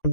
ฮัลโห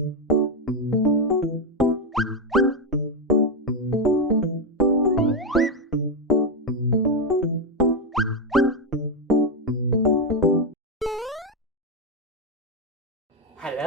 ล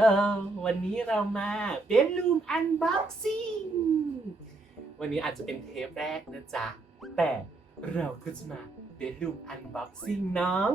วันนี้เรามาเบ d รูมอันบ็อกซิ่ง วันนี้อาจจะเป็นเทปแรกนะจ๊ะ แต่เราก็จะมาเบ d รูมอันบ็อกซิ่งน้อง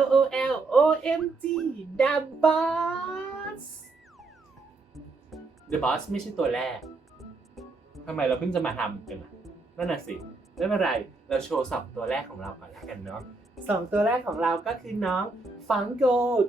L O L O M G The Boss The Boss ไม่ใช่ตัวแรกทำไมเราเพิ่งจะมาทำกันล่ะนั่นน่ะสิไม่เป็นไร เราโชว์สองตัวแรกของเราก่อนแล้วกันเนาะสองตัวแรกของเราก็คือน้องฟังโก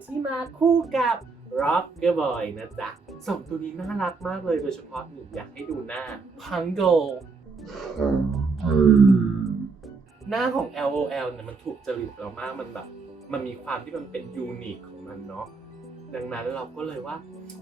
ที่มาคู่กับ Rocker Boy นะจ๊ะสองตัวนี้น่ารักมากเลยโดยเฉพาะหนูอยากให้ดูหน้าพังโกหน้าของ LOL เนี่ยมันถูกจริตเรามากมันแบบ มันมีความที่มันเป็นยูนิคของมันเนาะ ดังนั้นเราก็เลยว่า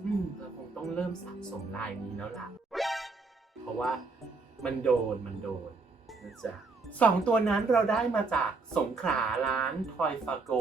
อืมเราคงต้องเริ่มสะสมลายนี้แล้วล่ะ เพราะว่ามันโดนมันโดนนะจ๊ะสองตัวนั้นเราได้มาจากสงขลาร้านทอยฟาโก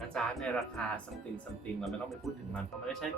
นะจ๊ะในราคา something something เราไม่ต้องไปพูดถึงมันเพราะมันไม่ใช่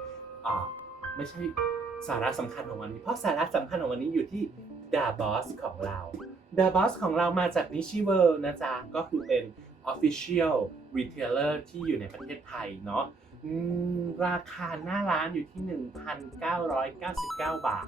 อ่าไม่ใช่สาระสำคัญของวันนี้ เพราะสาระสำคัญของวันนี้อยู่ที่ดาบอสของเราดาบอสของเรามาจากนิชิเวิลนะจ๊ะ ก็คือเป็น Official Retailer ที่อยู่ในประเทศไทยเนาะ อืมราคาหน้าร้านอยู่ที่ 1,999 บาท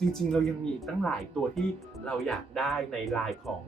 จริงๆ เรายังมีอีกตั้งหลายตัวที่เราอยากได้ในไลน์ของ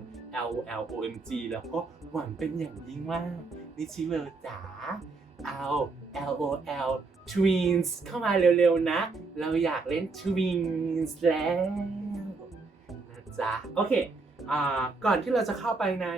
LLOMG แล้วก็หวังเป็นอย่างยิ่งว่านิชิเวลจ๋าเอา LOL Twins เข้ามาเร็วๆนะ เราอยากเล่น Twins แล้วนะจ๊ะ โอเคอก่อนที่เราจะเข้าไปใน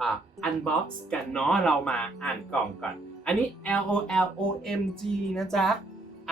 อ่า unbox กันเนาะเรามาอ่านกล่องก่อน อันนี้ LOL OMG นะจ๊ะ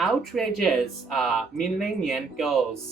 outrageous อ่า millennial girls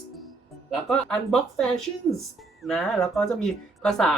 แล้วก็ unbox fashions นะ แล้วก็จะมีภาษา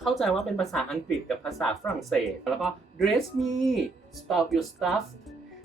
เข้าใจว่าเป็นภาษาอังกฤษกับภาษาฝรั่งเศส แล้วก็ dress me stop your stuff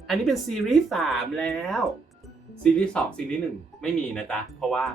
อันนี้เป็นซีรีส์3แล้ว ซีรีส์2ซีรีส์1ไม่มีนะจ๊ะ เพราะว่า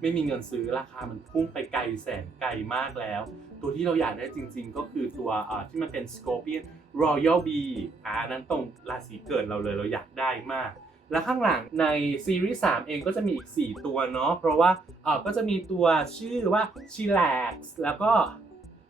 ไม่มีเงินซื้อราคามันพุ่งไปไกลแสนไกลมากแล้ว ตัวที่เราอยากได้จริงๆ ก็คือตัวที่มันเป็น Scorpion Royal Bee อ่าอันนั้นตรงราศีเกิดเราเลยเราอยากได้มาก และข้างหลังในซีรีส์3เองก็จะมีอีก 4 ตัวเนาะเพราะว่าเออก็จะมีตัวชื่อว่า Chillax แล้วก็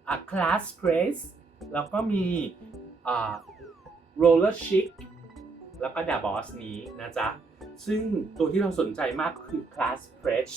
อ่า Class Press แล้วก็มีอ่า Roller Chic แล้วก็ The Boss นี้นะจ๊ะ ซึ่งตัวที่เราสนใจมากก็คือ Class Press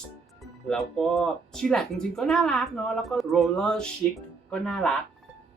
แล้วก็ Chillax จริงๆก็น่ารักเนาะ แล้วก็ Roller Chic ก็น่ารัก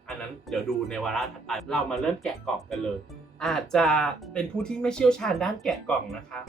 อันนั้นเดี๋ยวดูในวาระถัดไปเรามาเริ่มแกะกล่องกันเลย อาจจะเป็นผู้ที่ไม่เชี่ยวชาญด้านแกะกล่องนะคะ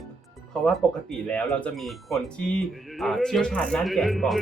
เพราะว่าปกติแล้วเราจะมีคนที่อ่าเชี่ยวชาญด้านแกะกล่อง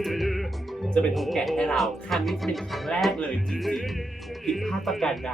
จะเป็นคนแกะให้เราครั้งนี้เป็นครั้งแรกเลยจริงๆผิดพลาดประการใด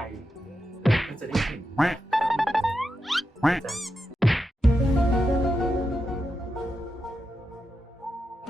เราก็จะได้เห็นจ้ะ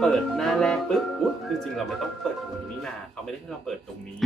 เปิดหน้าแรกปุ๊บอุ๊ยจริงๆเราไม่ต้องเปิดตรงนี้นี่นาเขาไม่ได้ให้เราเปิดตรงนี้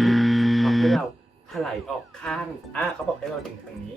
ให้เราถลายออกข้างอ่าเขาบอกให้เราดึงทางนี้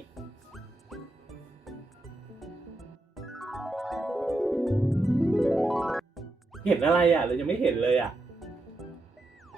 เห็นอะไรอะ เรายังไม่เห็นเลยอะ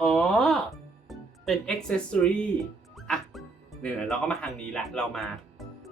อ๋อ เป็น accessory อะเนี่ยเราก็มาทางนี้แหละ เรามา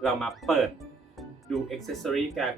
เรามาเปิดดู accessory กัน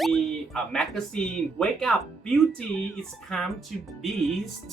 มีอ่า magazine wake up beauty is come to beast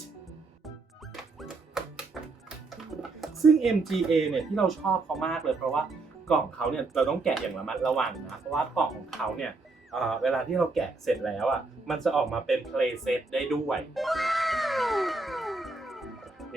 ซึ่ง MGA เนี่ยที่เราชอบเขามากเลย เพราะว่ากล่องเขาเนี่ยเราต้องแกะอย่างระมัดระวังนะเพราะว่ากล่องของเขาเนี่ยเอ่อเวลาที่เราแกะเสร็จแล้วอะมันจะออกมาเป็น play set ได้ด้วย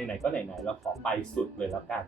ไหนๆก็ไหนๆเราขอไปสุดเลยแล้วกัน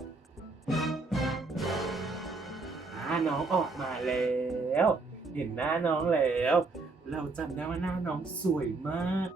น้องออกมาแล้ว เห็นหน้าน้องแล้ว เราจำได้ว่าหน้าน้องสวยมาก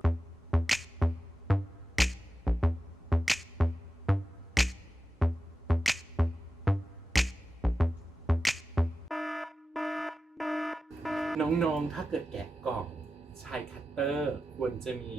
เตอร์ควรจะมี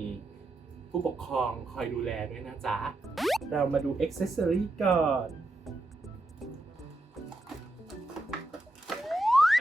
ผู้ปกครองคอยดูแลด้วยนะจ๊ะ เรามาดู a อ c e s s o r y ก่อน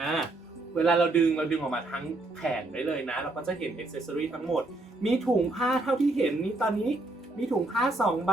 อ่าเวลาเราดึงเราดึงออกมาทั้งแผ่นได้เลยนะ เราก็จะเห็น a อ c e s s o r y ทั้งหมด มีถุงผ้าเท่าที่เห็นนี้ตอนนี้มีถุงผ้า2ใบ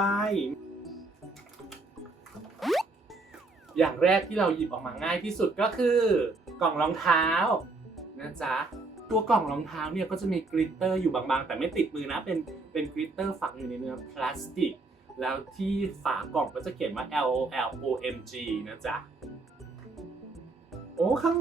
อย่างแรกที่เราหยิบออกมาง่ายที่สุดก็คือกล่องรองเท้านะจ๊ะ ตัวกล่องรองเท้าเนี่ยก็จะมีกริตเตอร์อยู่บางๆ แต่ไม่ติดมือนะ เป็นเป็นกริตเตอร์ฝังอยู่ในเนื้อพลาสติก แล้วที่ฝากล่องก็จะเขียนว่า L O L O M G นะจ๊ะ โอ้ข้า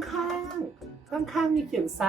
งๆ ข้างๆ มีเขียนไซ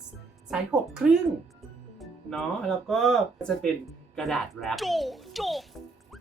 ส์ไซส์หกครึ่งเนาะแล้วก็จะเป็นกระดาษแรป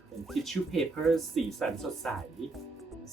เป็นทิชชู่เพเปอร์สีสันสดใส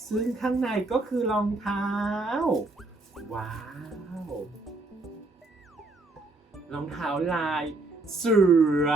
ซึ่งข้างในก็คือรองเท้า ว้าว รองเท้าลายเสือ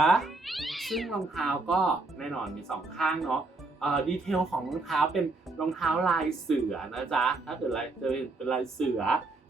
ซึ่งรองเท้าก็แน่นอนมีสองข้างเนาะเอ่อดีเทลของรองเท้าเป็นรองเท้าลายเสือนะจ๊ะ ถ้าเกิดลายจะเป็นลายเสือ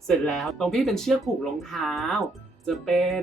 เสร็จแล้วตรงที่เป็นเชือกผูกรองเท้า จะเป็น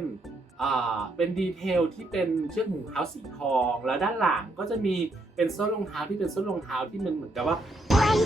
เป็นดีเทลที่เป็นเชือกผูกรองเท้าสีทอง แล้วด้านหลังก็จะมีเป็นส้นรองเท้าที่เป็นส้นรองเท้าที่มันเหมือนกับว่า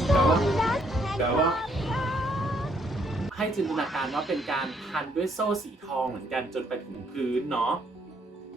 แต่ว่าแต่ว่า ให้จินตนาการว่าเป็นการพันด้วยโซ่สีทองเหมือนกันจนไปถึงพื้นเนาะ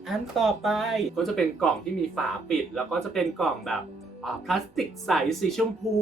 อันต่อไปก็จะเป็นกล่องที่มีฝาปิด แล้วก็จะเป็นกล่องแบบอ่าพลาสติกใสสีชมพู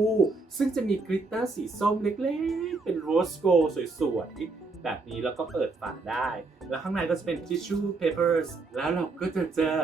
ซึ่งจะมีกริตเตอร์สีส้มเล็กๆ เป็นโรสโกลสวยๆ แบบนี้แล้วก็เปิดฝาได้ แล้วข้างในก็จะเป็นทิชชู่เพเปอร์แล้วเราก็จะเจอ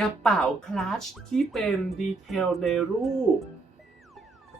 กระเป๋าคลัตช์ที่เป็นดีเทลในรูป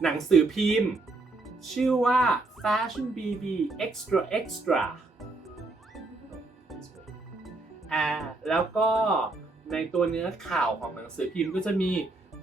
หนังสือพิมพ์ ชื่อว่า Fashion BB Extra Extra อ่าแล้วก็ในตัวเนื้อข่าวของหนังสือพิมพ์ก็จะมี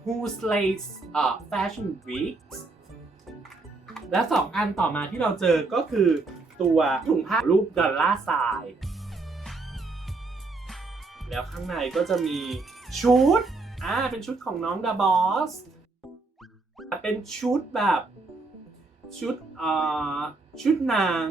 Who Slays uh, Fashion Weeks และสองอันต่อมาที่เราเจอก็คือตัวถุงผ้ารูปดอลลาร์ทราย แล้วข้างในก็จะมีชุด อ่า เป็นชุดของน้องดาบอส เป็นชุดแบบ ชุดเอ่อชุดหนัง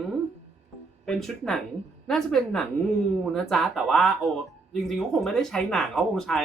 เป็นชุดหนัง น่าจะเป็นหนังงูนะจ๊ะ แต่ว่าโอ้จริงๆก็คงไม่ได้ใช้หนังเขาคงใช้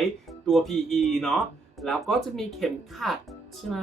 ตัว PE เนาะแล้วก็จะมีเข็มขัดใช่ไหม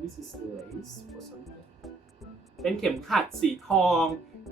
This is lace or something เป็นเข็มขัดสีทอง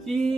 ที่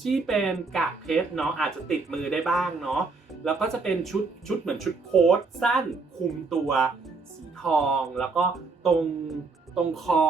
ที่เป็นกากเพชรเนาะอาจจะติดมือได้บ้างเนาะแล้วก็จะเป็นชุดชุดเหมือนชุดโค้ทสั้นคุมตัวสีทอง แล้วก็ตรงตรงคอ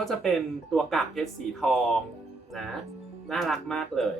ก็จะเป็นตัวกากเพชรสีทองนะน่ารักมากเลย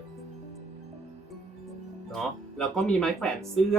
เนาะแล้วก็มีไม้แขวนเสื้อ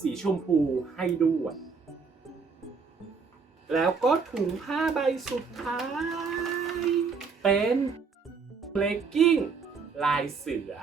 สีชมพูให้ด้วยแล้วก็ถุงผ้าใบสุดท้าย เป็นเลกกิ้งลายเสือ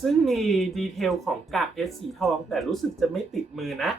ซึ่งมีดีเทลของกากเพชรสีทองแต่รู้สึกจะไม่ติดมือนะ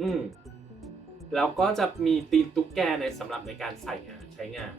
อืม แล้วก็จะมีตีนตุ๊กแกในสำหรับในการใส่งานใช้งาน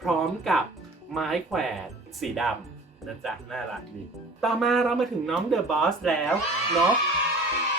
พร้อมกับไม้แขวนสีดำนะจ๊ะน่ารักดีต่อมาเรามาถึงน้องเดอะบอสแล้วเนาะ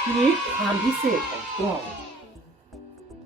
ทีนี้ความพิเศษของกล่อง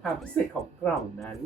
ความพิเศษของกล่องนั้น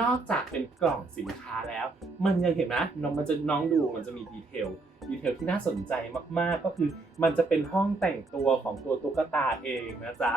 นอกจากเป็นกล่องสินค้าแล้ว มันยังเห็นไหมน้องมันจะน้องดูมันจะมีดีเทลดีเทลที่น่าสนใจมากๆ ก็คือมันจะเป็นห้องแต่งตัวของตัวตุ๊กตาเองนะจ๊ะ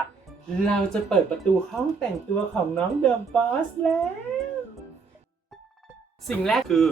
เราจะเปิดประตูห้องแต่งตัวของน้องเดอะบอสแล้ว สิ่งแรกคือ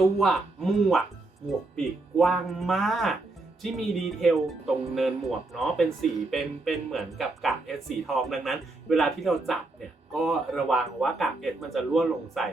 ตัวหมวกหมวกปีกกว้างมาก ที่มีดีเทลตรงเนินหมวกเนาะเป็นสีเป็นเป็นเหมือนกับกากเพชรสีทองดังนั้น เวลาที่เราจับเนี่ยก็ระวังว่ากากเพชรมันจะร่วงลงใส่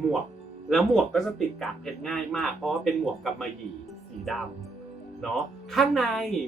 หมวก แล้วหมวกก็จะติดกากเพชรง่ายมาก เพราะว่าเป็นหมวกกับมะหยี่สีดำเนาะข้างใน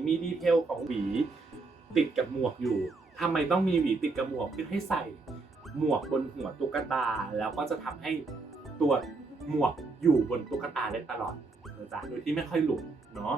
มีดีเทลของหวีติดกับหมวกอยู่ ทำไมต้องมีหวีติดกับหมวกเพื่อให้ใส่หมวกบนหัวตุ๊กตา แล้วก็จะทำให้ตัวหมวกอยู่บนตุ๊กตาได้ตลอดนะจ๊ะโดยที่ไม่ค่อยหลุดเนาะ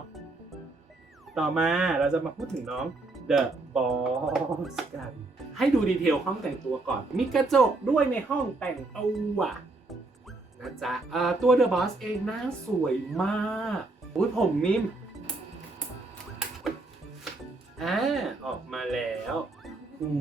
ต่อมาเราจะมาพูดถึงน้อง The Boss กัน ให้ดูดีเทลห้องแต่งตัวก่อน มีกระจกด้วยในห้องแต่งตัวนะจ๊ะตัว The Boss เองหน้าสวยมากอุ้ยผมนิ่มอ่าออกมาแล้ว หู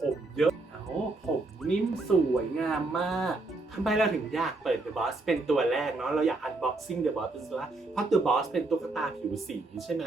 ผมเยอะเอาผมนิ่มสวยงามมากทำไมเราถึงอยากเปิด The Boss เป็นตัวแรกเนาะเราอยาก unboxing The Boss เป็นตัวแรกเพราะ The Boss เป็นตุ๊กตาผิวสีใช่ไหม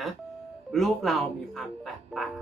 โลกเรามีความแตกต่าง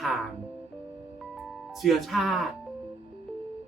ทางเชื้อชาติ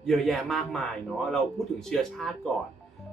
เยอะแยะมากมายเนาะเราพูดถึงเชื้อชาติก่อน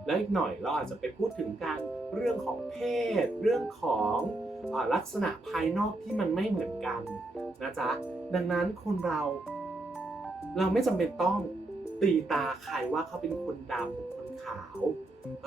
แล้วอีกหน่อยเราอาจจะไปพูดถึงการเรื่องของเพศ เรื่องของ ลักษณะภายนอกที่มันไม่เหมือนกันนะจ๊ะดังนั้นคนเรา เราไม่จำเป็นต้องตีตาใครว่าเขาเป็นคนดำคนขาว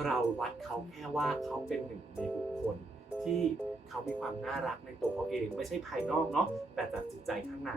เราวัดเขาแค่ว่าเขาเป็นหนึ่งในบุคคลที่เขามีความน่ารักในตัวเขาเอง ไม่ใช่ภายนอกเนาะแต่จากจิตใจข้างใน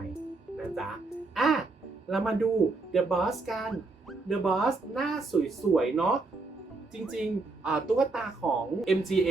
นะจ๊ะอะเรามาดู The Boss กัน The Boss หน้าสวยๆเนาะจริงๆตุ๊กตาของ MGA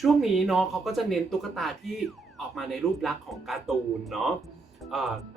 ช่วงนี้เนาะเขาก็จะเน้นตุ๊กตาที่ออกมาในรูปลักษณ์ของการ์ตูนเนาะ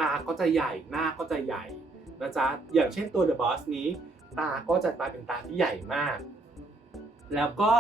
ตาก็จะใหญ่หน้าก็จะใหญ่นะจ๊ะอย่างเช่นตัว The Boss นี้ ตาก็จะมาเป็นตาที่ใหญ่มาก แล้วก็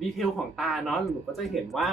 ดีเทลของตาเนาะหนูก็จะเห็นว่า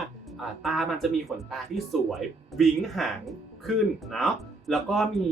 ตามันจะมีขนตาที่สวยวิ้งหางขึ้นเนาะแล้วก็มี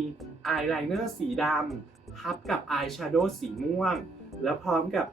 อายไลเนอร์สีดำทับกับอายแชโดว์สีม่วง แล้วพร้อมกับ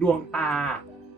ดวงตา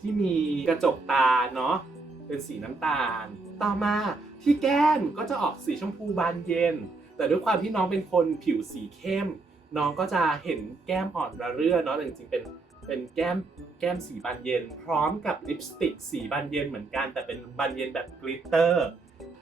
ที่มีกระจกตาเนาะเป็นสีน้ำตาล ต่อมาที่แก้มก็จะออกสีชมพูบานเย็น แต่ด้วยความที่น้องเป็นคนผิวสีเข้ม น้องก็จะเห็นแก้มอ่อนระเรื่อเนาะแต่จริงๆเป็นเป็นแก้มแก้มสีบานเย็น พร้อมกับลิปสติกสีบานเย็นเหมือนกัน แต่เป็นบานเย็นแบบกลิตเตอร์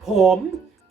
ผม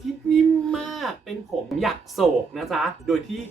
ที่นิ่มมากเป็นผมหยักโศกนะจ๊ะ โดยที่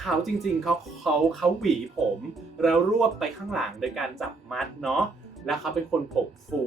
เขาจริงๆเขาเขาเขาหวีผม แล้วรวบไปข้างหลังโดยการจับมัดเนาะ แล้วเขาเป็นคนผมฟู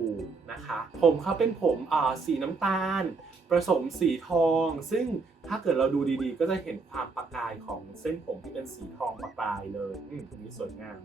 นะคะ ผมเขาเป็นผมอ่าสีน้ำตาล ผสมสีทอง ซึ่งถ้าเกิดเราดูดีๆ ก็จะเห็นความประกายของเส้นผมที่เป็นสีทองประกายเลยอืมตรงนี้สวยงาม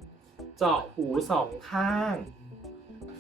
เจาะหูสองข้าง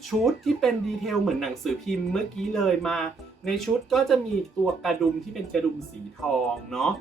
ชุดที่เป็นดีเทลเหมือนหนังสือพิมพ์เมื่อกี้เลยมา ในชุดก็จะมีตัวกระดุมที่เป็นกระดุมสีทองเนาะ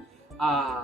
อ่า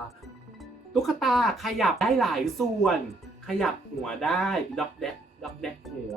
ตุ๊กตาขยับได้หลายส่วน ขยับหัวได้ด็อกแดก ด็อกแดกหัว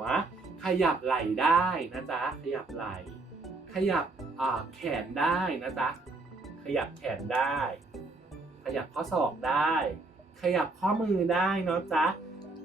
ขยับไหล่ได้นะจ๊ะ ขยับไหล่ ขยับแขนได้นะจ๊ะ ขยับแขนได้ ขยับข้อศอกได้ ขยับข้อมือได้เนาะจ๊ะ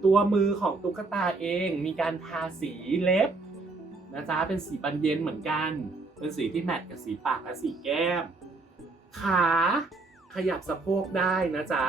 ตัวมือของตุ๊กตาเองมีการทาสีเล็บนะจ๊ะ เป็นสีบานเย็นเหมือนกัน เป็นสีที่แมทกับสีปากและสีแก้ม ขาขยับสะโพกได้นะจ๊ะ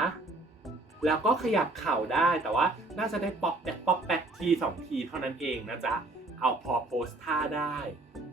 แล้วก็ขยับเข่าได้แต่ว่าน่าจะได้ป๊อกแป๊กป๊อกแป๊ก ทีสองทีเท่านั้นเองนะจ๊ะ เอาพอโพสท่าได้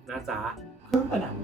นะจ๊ะเครื่องประดับ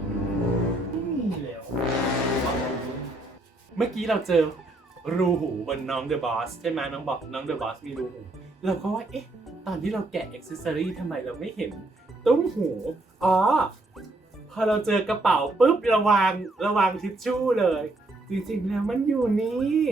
ไม่มีแล้วเมื่อกี้เราเจอรูหูบนน้องเดอะบอสใช่ไหมน้องบอกน้องเดอะบอสมีรูหู เราก็ว่าเอ๊ะ ตอนที่เราแกะอ็อกเซอรี่ทำไมเราไม่เห็นตุ้มหูอ๋อพอเราเจอกระเป๋าปุ๊บระวางระวางทิชชู่เลย จริงๆแล้วมันอยู่นี่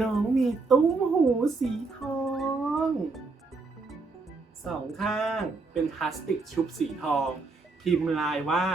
น้องมีตุ้มหูสีทอง สองข้างเป็นพลาสติกชุบสีทอง พิมพ์ลายว่า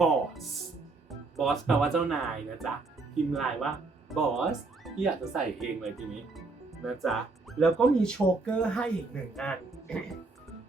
boss boss แปลว่าเจ้านายนะจ๊ะ พิมพ์ลายว่า boss ที่อยากจะใส่เองเลยทีนี้นะจ๊ะ แล้วก็มีโชเกอร์ให้อีกหนึ่งอัน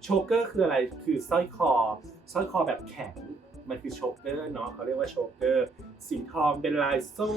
โชเกอร์คืออะไรคือสร้อยคอสร้อยคอแบบแข็งมันคือโชเกอร์เนาะเขาเรียกว่าโชเกอร์สีทองเป็นลายโซ่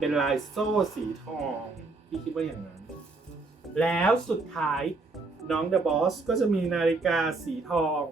เป็นลายโซ่สีทองพี่คิดว่าอย่างนั้น แล้วสุดท้ายน้อง The Boss ก็จะมีนาฬิกาสีทอง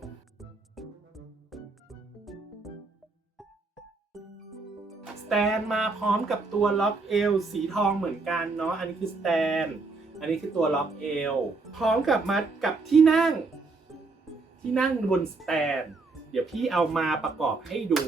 สแตนมาพร้อมกับตัวล็อกเอวสีทองเหมือนกันเนาะอันนี้คือสแตน อันนี้คือตัวล็อกเอวพร้อมกับมัดกับที่นั่ง ที่นั่งบนสแตน เดี๋ยวพี่เอามาประกอบให้ดู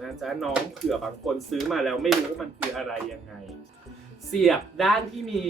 นะจ๊ะน้องเผื่อบางคนซื้อมาแล้วไม่รู้ว่ามันคืออะไรยังไง เสียบด้านที่มี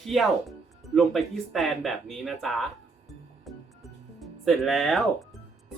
เขี้ยวลงไปที่สแตนแบบนี้นะจ๊ะ เสร็จแล้ว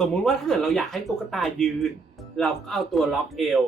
สมมุติว่าถ้าเกิดเราอยากให้ตุ๊กตายืน เราก็เอาตัวล็อกเอว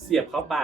เสียบเข้าไป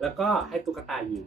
แล้วก็ให้ตุ๊กตายืน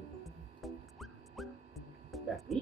แบบนี้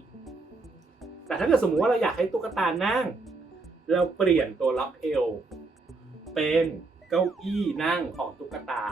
แต่ถ้าเกิดสมมุติว่าเราอยากให้ตุ๊กตานั่ง เราเปลี่ยนตัวล็อกเอวเป็นเก้าอี้นั่งของตุ๊กตา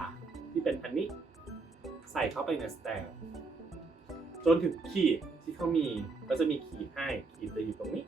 ที่เป็นอันนี้ ใส่เข้าไปในสแตนจนถึงขีดที่เขามีก็จะมีขีดให้ขีดจะอยู่ตรงนี้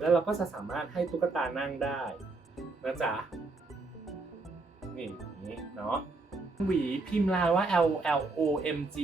แล้วเราก็จะสามารถให้ตุ๊กตานั่งได้นะจ๊ะนี่อย่างนี้เนาะหวีพิมพ์ลายว่า L L O M G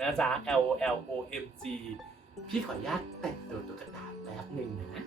นะจ๊ะ L L O M G พี่ขออนุญาตแต่งตัวตุ๊กตาแป๊บหนึ่งนะ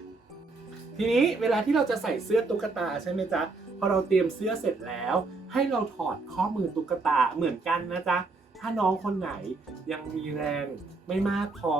ทีนี้เวลาที่เราจะใส่เสื้อตุ๊กตาใช่ไหมจ๊ะ พอเราเตรียมเสื้อเสร็จแล้ว ให้เราถอดข้อมือตุ๊กตาเหมือนกันนะจ๊ะ ถ้าน้องคนไหนยังมีแรงไม่มากพอ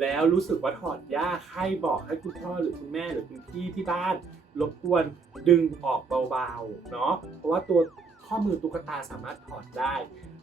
แล้วรู้สึกว่าถอดยากให้บอกให้คุณพ่อหรือคุณแม่หรือคุณพี่ที่บ้านรบกวนดึงออกเบาๆเนาะเพราะว่าตัวข้อมือตุ๊กตาสามารถถอดได้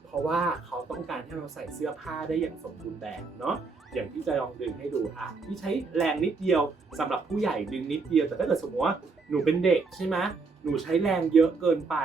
เพราะว่าเขาต้องการให้เราใส่เสื้อผ้าได้อย่างสมบูรณ์แบบเนาะอย่างที่จะลองดึงให้ดูอะที่ใช้แรงนิดเดียวสำหรับผู้ใหญ่ดึงนิดเดียว แต่ถ้าเกิดสมมติว่าหนูเป็นเด็กใช่ไหม หนูใช้แรงเยอะเกินไป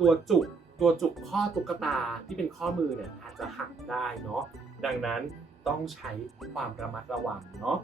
ตัวจุกตัวจุกข้อตุ๊กตาที่เป็นข้อมือเนี่ยอาจจะหักได้เนาะดังนั้นต้องใช้ความระมัดระวังเนาะ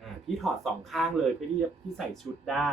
อ่าพี่ถอดสองข้างเลยเพื่อที่จะพี่ใส่ชุดได้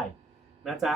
นะจ๊ะ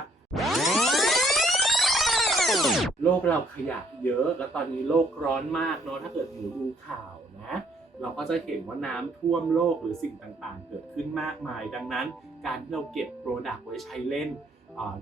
โลกเราขยะเยอะ แล้วตอนนี้โลกร้อนมากเนาะถ้าเกิดหนูดูข่าวนะ เราก็จะเห็นว่าน้ำท่วมโลกหรือสิ่งต่างๆ เกิดขึ้นมากมาย ดังนั้น การที่เราเก็บโปรดักต์ไว้ใช้เล่น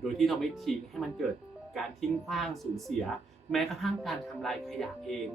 โดยที่เราไม่ทิ้งให้มันเกิดการทิ้งขว้างสูญเสีย แม้กระทั่งการทำลายขยะเอง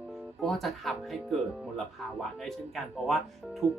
ก็จะทำให้เกิดมลภาวะได้เช่นกัน เพราะว่าทุก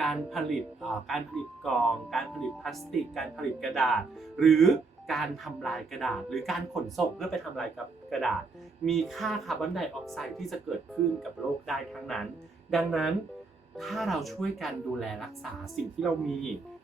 การผลิตการผลิตกล่อง การผลิตพลาสติก การผลิตกระดาษ หรือการทำลายกระดาษ หรือการขนส่งเพื่อไปทำลายกับกระดาษ มีค่าคาร์บอนไดออกไซด์ที่จะเกิดขึ้นกับโลกได้ทั้งนั้น ดังนั้นถ้าเราช่วยกันดูแลรักษาสิ่งที่เรามี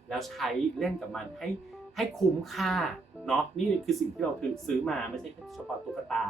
แล้วใช้เล่นกับมันให้ให้คุ้มค่าเนาะนี่คือสิ่งที่เราถือซื้อมาไม่ใช่แค่เฉพาะตุ๊กตา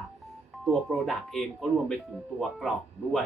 ตัวโปรดักต์เองก็รวมไปถึงตัวกล่องด้วย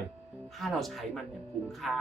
ถ้าเราใช้มันอย่างคุ้มค่า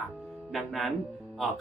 ดังนั้น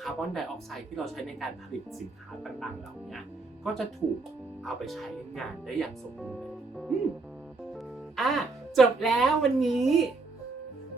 คาร์บอนไดออกไซด์ที่เราใช้ในการผลิตสินค้าต่างๆ เหล่านี้ก็จะถูกเอาไปใช้งานได้อย่างสมบูรณ์แบบอืมอะจบแล้ววันนี้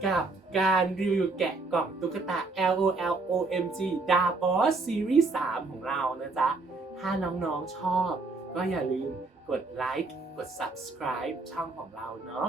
กับ การรีวิวแกะกล่องตุ๊กตา LOL OMG d a b o s Series 3ของเรานะจ๊ะ ถ้าน้องๆชอบก็อย่าลืมกดไลค์กด subscribe ช่องของเราเนาะ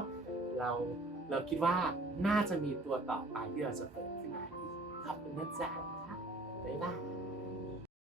เราเราคิดว่าน่าจะมีตัวต่อไปที่เราจะเปิดขึ้นมาอีกขอบคุณนะจ๊ะบ๊ายบาย